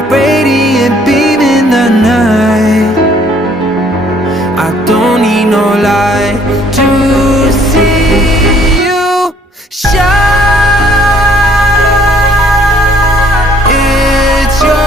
radiant beam in the night. I don't need no